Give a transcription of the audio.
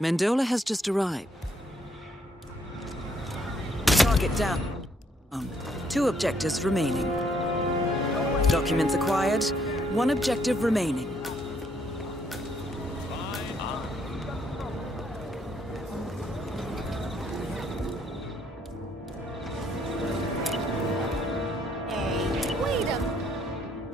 Mendola has just arrived. Target down. Um, two objectives remaining. Documents acquired. One objective remaining.